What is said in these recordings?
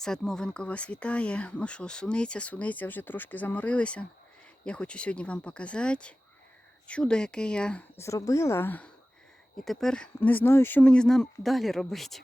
Сад Мовенко вас вітає. Ну що, суниця, суниця вже трошки заморилися. Я хочу сьогодні вам показати чудо, яке я зробила. І тепер не знаю, що мені з ним далі робити.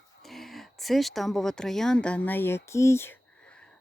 Це штамбова троянда, на якій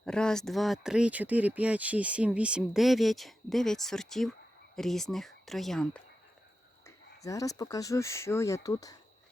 раз, два, три, чотири, п'ять, шість, сім, вісім, дев'ять, дев'ять сортів різних троянд. Зараз покажу, що я тут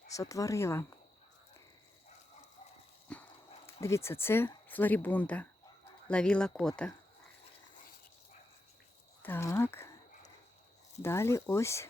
сотворила. Дивіться, це флорібунда, лавіла кота. Так. Далі ось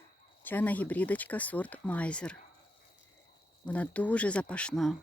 чайна гібридочка сорт Майзер. Вона дуже запашна.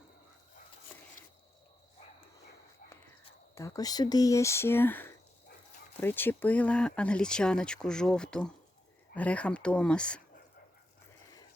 Також сюди я ще причепила англічаночку жовту Грехам Томас.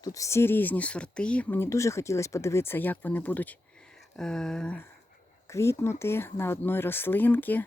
Тут всі різні сорти. Мені дуже хотілося подивитися, як вони будуть е, квітнути на одної рослинки.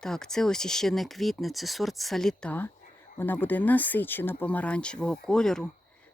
Так, це ось іще не квітне, це сорт саліта. Вона буде насичено помаранчевого кольору,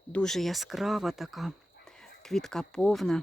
дуже яскрава така, квітка повна.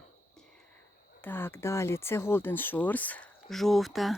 Так, далі це Golden Shores, жовта.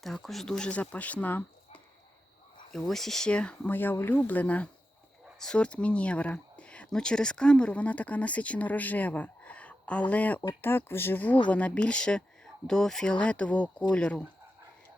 Також дуже запашна. І ось іще моя улюблена сорт Мінєвра. Ну, через камеру вона така насичено рожева, але отак вживу вона більше до фіолетового кольору.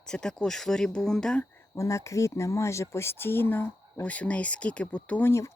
Це також флорібунда, вона квітне майже постійно. Ось у неї скільки бутонів.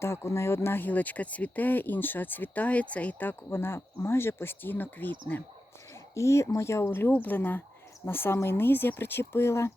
Так, у неї одна гілочка цвіте, інша цвітається, і так вона майже постійно квітне. І моя улюблена, на самий низ я причепила,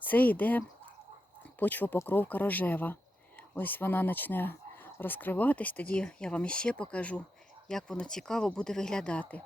це йде почвопокровка рожева. Ось вона почне розкриватись, тоді я вам іще покажу, як воно цікаво буде виглядати.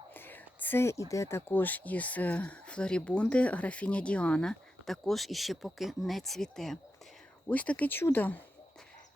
Це йде також із е, флорібунди, графіня Діана, також іще поки не цвіте. Ось таке чудо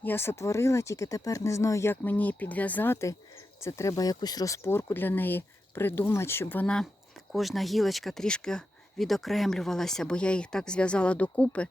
я сотворила, тільки тепер не знаю, як мені її підв'язати. Це треба якусь розпорку для неї придумати, щоб вона, кожна гілочка трішки відокремлювалася, бо я їх так зв'язала докупи.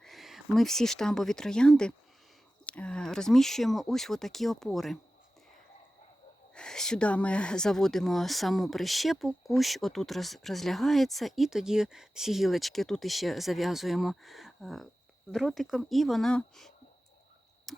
Ми всі штамбові троянди е, розміщуємо ось такі опори. Сюди ми заводимо саму прищепу, кущ отут розлягається, і тоді всі гілочки тут ще зав'язуємо е, дротиком, і вона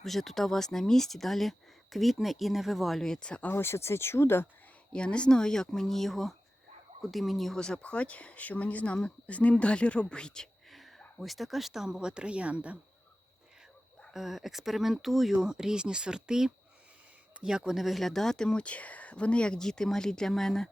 вже тут у вас на місці далі квітне і не вивалюється. А ось оце чудо, я не знаю, як мені його, куди мені його запхати, що мені з ним далі робити. Ось така штамбова троянда. Е, Експериментую різні сорти як вони виглядатимуть. Вони як діти малі для мене.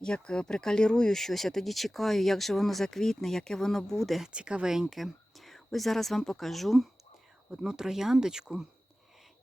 Як е, прикалірую щось, я тоді чекаю, як же воно заквітне, яке воно буде цікавеньке. Ось зараз вам покажу одну трояндочку,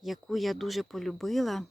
яку я дуже полюбила.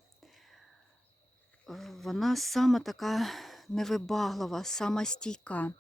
Е, Вона сама така невибаглива, сама стійка.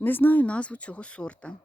Не знаю назву цього сорта.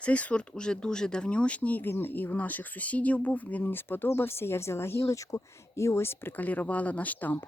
Цей сорт уже дуже давньошній, він і у наших сусідів був, він мені сподобався. Я взяла гілочку і ось прикалірувала на штамп.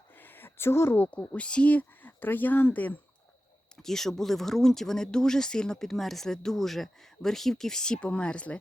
Цього року усі троянди, ті, що були в ґрунті, вони дуже сильно підмерзли, дуже. Верхівки всі померзли.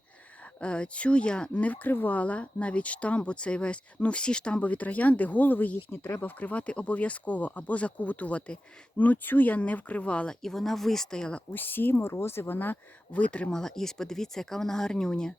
Е, Цю я не вкривала, навіть штамбу цей весь. Ну, всі штамбові троянди, голови їхні треба вкривати обов'язково або закутувати. Ну, цю я не вкривала, і вона вистояла. Усі морози вона витримала. І подивіться, яка вона гарнюня.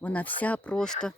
Вона вся просто,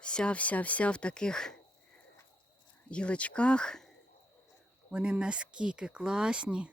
вся-вся-вся в таких гілочках. Вони наскільки класні.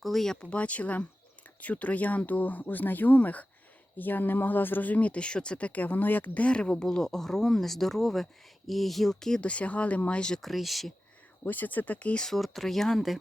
Коли я побачила цю троянду у знайомих, я не могла зрозуміти, що це таке. Воно як дерево було огромне, здорове, і гілки досягали майже криші. Ось це такий сорт троянди.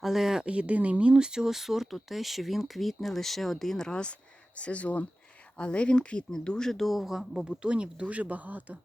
Але єдиний мінус цього сорту те, що він квітне лише один раз в сезон. Але він квітне дуже довго, бо бутонів дуже багато.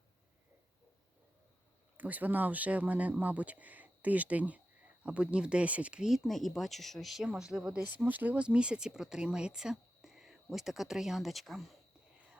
Ось вона вже в мене, мабуть, тиждень або днів 10 квітне, і бачу, що ще, можливо, десь, можливо, з місяці протримається. Ось така трояндочка.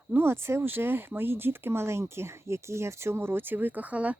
Ну, а це вже мої дітки маленькі, які я в цьому році викохала.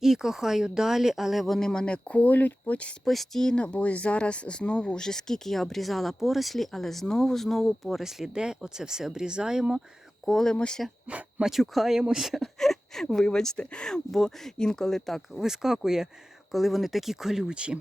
І кохаю далі, але вони мене колють постійно, бо зараз знову, вже скільки я обрізала порослі, але знову, знову порослі. Де оце все обрізаємо, колемося, матюкаємося. Вибачте, бо інколи так вискакує коли вони такі колючі.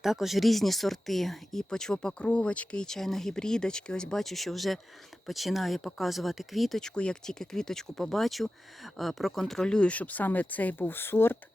Також різні сорти, і почвопокровочки, і чайно-гібридочки. Ось бачу, що вже починає показувати квіточку. Як тільки квіточку побачу, е, проконтролюю, щоб саме цей був сорт.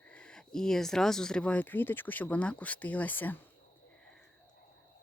І зразу зриваю квіточку, щоб вона кустилася.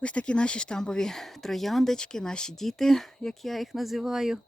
Ось такі наші штамбові трояндочки, наші діти, як я їх називаю.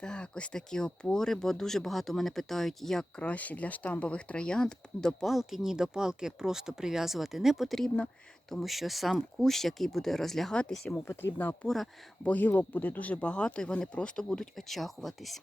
Так, ось такі опори, бо дуже багато мене питають, як краще для штамбових троянд. До палки, ні, до палки просто прив'язувати не потрібно, тому що сам кущ, який буде розлягатись, йому потрібна опора, бо гілок буде дуже багато і вони просто будуть очахуватись.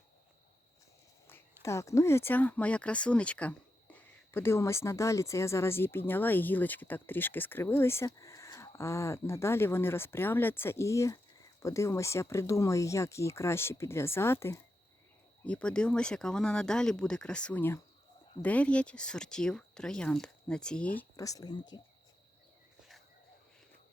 Так, ну і оця моя красунечка. Подивимось надалі. Це я зараз її підняла, і гілочки так трішки скривилися. А надалі вони розпрямляться і подивимося, я придумаю, як її краще підв'язати. І подивимося, яка вона надалі буде красуня. Дев'ять сортів троянд на цієї рослинці.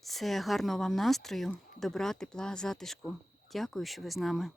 Це гарного вам настрою, добра, тепла, затишку. Дякую, що ви з нами.